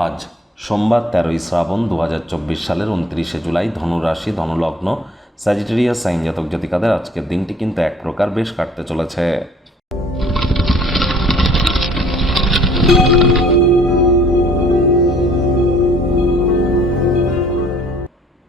আজ সোমবার তেরোই শ্রাবণ দু হাজার চব্বিশ সালের উনত্রিশে জুলাই ধনুরাশি ধনুলগ্ন স্যাজিটেরিয়াস সাইন জাতক জাতিকাদের আজকের দিনটি কিন্তু এক প্রকার বেশ কাটতে চলেছে।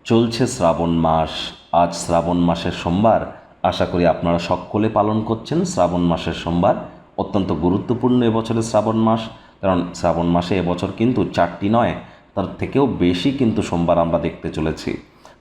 চলছে শ্রাবণ মাস। আজ শ্রাবণ মাসের সোমবার। আশা করি আপনারা সকলে পালন করছেন। শ্রাবণ মাসের সোমবার অত্যন্ত গুরুত্বপূর্ণ এবছরের শ্রাবণ মাস। কারণ শ্রাবণ মাসে এবছর কিন্তু চারটি নয়, তার থেকেও বেশি কিন্তু সোমবার আমরা দেখতে চলেছি।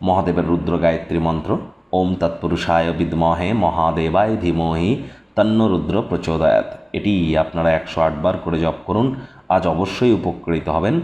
মহাদেবের রুদ্র গায়ত্রী মন্ত্র, ওম তৎপুরুষায় বিদ্মহে মহাদেবায় ধীমহি তন্ন রুদ্র প্রচোদয়াত। এটি আপনারা একশো আটবার করে জপ করুন, আজ অবশ্যই উপকৃত হবেন।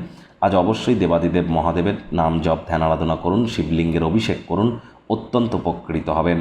আজ অবশ্যই দেবাদিদেব মহাদেবের নাম জপ ধ্যান আরাধনা করুন, শিবলিঙ্গের অভিষেক করুন, অত্যন্ত উপকৃত হবেন।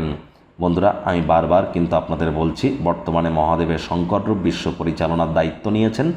বন্ধুরা, আমি বারবার কিন্তু আপনাদের বলছি, বর্তমানে মহাদেবের শঙ্কররূপ বিশ্ব পরিচালনার দায়িত্ব নিয়েছেন।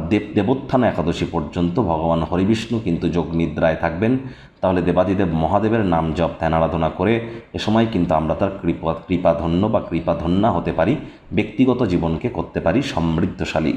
দেব দেবোত্থান একাদশী পর্যন্ত ভগবান হরিবিষ্ণু কিন্তু যোগ নিদ্রায় থাকবেন। তাহলে দেবাদিদেব মহাদেবের নাম জপ ধ্যান আরাধনা করে এ সময় কিন্তু আমরা তার কৃপা কৃপাধন্য বা কৃপাধন্যা হতে পারি, ব্যক্তিগত জীবনকে করতে পারি সমৃদ্ধশালী।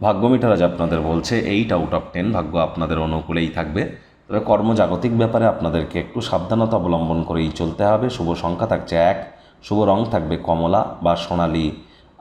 ভাগ্যমিটার আজ আপনাদের বলছে এইট আউট অফ টেন ভাগ্য আপনাদের অনুকূলেই থাকবে। তবে কর্মজাগতিক ব্যাপারে আপনাদেরকে একটু সাবধানতা অবলম্বন করেই চলতে হবে। শুভ সংখ্যা থাকছে এক, শুভ রং থাকবে কমলা বা সোনালি।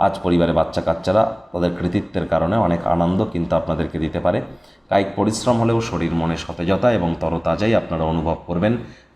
আজ পরিবারে বাচ্চা কাচ্চারা তাদের কৃতিত্বের কারণে অনেক আনন্দ কিন্তু আপনাদেরকে দিতে পারে। কায়িক পরিশ্রম হলেও শরীর মনে সতেজতা এবং তরতাজাই আপনারা অনুভব করবেন।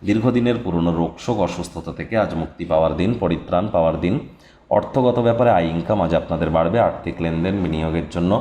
দীর্ঘদিনের পুরনো রোগশোক অসুস্থতা থেকে আজ মুক্তি পাওয়ার দিন, পরিত্রাণ পাওয়ার দিন। অর্থগত ব্যাপারে আয় ইনকাম আজ আপনাদের বাড়বে। আর্থিক লেনদেন বিনিয়োগের জন্য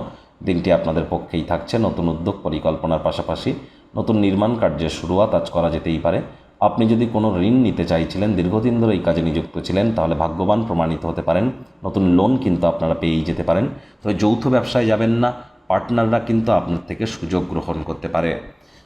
দিনটি আপনাদের পক্ষেই থাকছে। নতুন উদ্যোগ পরিকল্পনার পাশাপাশি নতুন নির্মাণ কার্যের শুরুয়াত আজ করা যেতেই পারে। আপনি যদি কোনো ঋণ নিতে চাইছিলেন, দীর্ঘদিন ধরে এই কাজে নিযুক্ত ছিলেন, তাহলে ভাগ্যবান প্রমাণিত হতে পারেন। নতুন লোন কিন্তু আপনারা পেয়েই যেতে পারেন। তবে যৌথ ব্যবসায় যাবেন না পার্টনাররা কিন্তু আপনার থেকে সুযোগ গ্রহণ করতে পারে।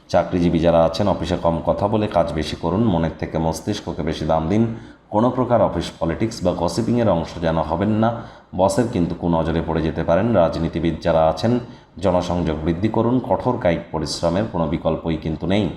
চাকরিজীবী যারা আছেন, অফিসে কম কথা বলে কাজ বেশি করুন, মনের থেকে মস্তিষ্ককে বেশি দাম দিন। কোনো প্রকার অফিস পলিটিক্স বা গসিপিংয়ের অংশ যেন হবেন না। বসের কিন্তু নজরে পড়ে যেতে পারেন। রাজনীতিবিদ যারা আছেন, জনসংযোগ বৃদ্ধি করুন। কঠোর কায়িক পরিশ্রমের কোনো বিকল্পই কিন্তু নেই।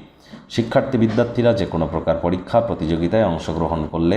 শিক্ষার্থী বিদ্যার্থীরা যে কোনো প্রকার পরীক্ষা, প্রতিযোগিতায় অংশগ্রহণ করলে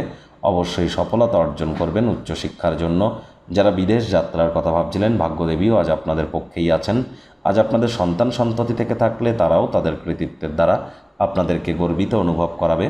অবশ্যই সফলতা অর্জন করবেন উচ্চশিক্ষার জন্য। যারা বিদেশ যাত্রার কথা ভাবছিলেন, ভাগ্যদেবীও আজ আপনাদের পক্ষেই আছেন। আজ আপনাদের সন্তান সন্ততি থেকে থাকলে তারাও তাদের কৃতিত্বের দ্বারা আপনাদেরকে গর্বিত অনুভব করাবে।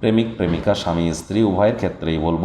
প্রেমিক, প্রেমিকা, স্বামী, স্ত্রী, উভয়ের ক্ষেত্রেই বলব,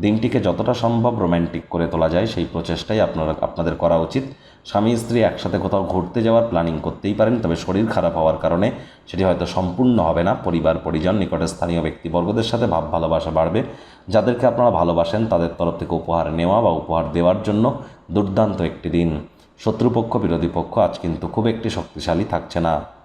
দিনটিকে যতটা সম্ভব রোম্যান্টিক করে তোলা যায়, সেই প্রচেষ্টাই আপনারা, আপনাদের করা উচিত। স্বামী, স্ত্রী একসাথে কোথাও ঘুরতে যাওয়ার প্ল্যানিং করতেই পারেন, তবে শরীর খারাপ হওয়ার কারণে সেটি হয়তো সম্পূর্ণ হবে না। পরিবার, পরিজন, নিকটে স্থানীয় ব্যক্তিবর্গদের সাথে ভাব ভালোবাসা বাড়বে। যাদেরকে আপনারা ভালোবাসেন, তাদের তরফ থেকে উপহার নেওয়া বা উপহার দেওয়ার জন্য দুর্দান্ত একটি দিন। শত্রুপক্ষ, বিরোধী পক্ষ আজ কিন্তু খুব একটি শক্তিশালী থাকছে না।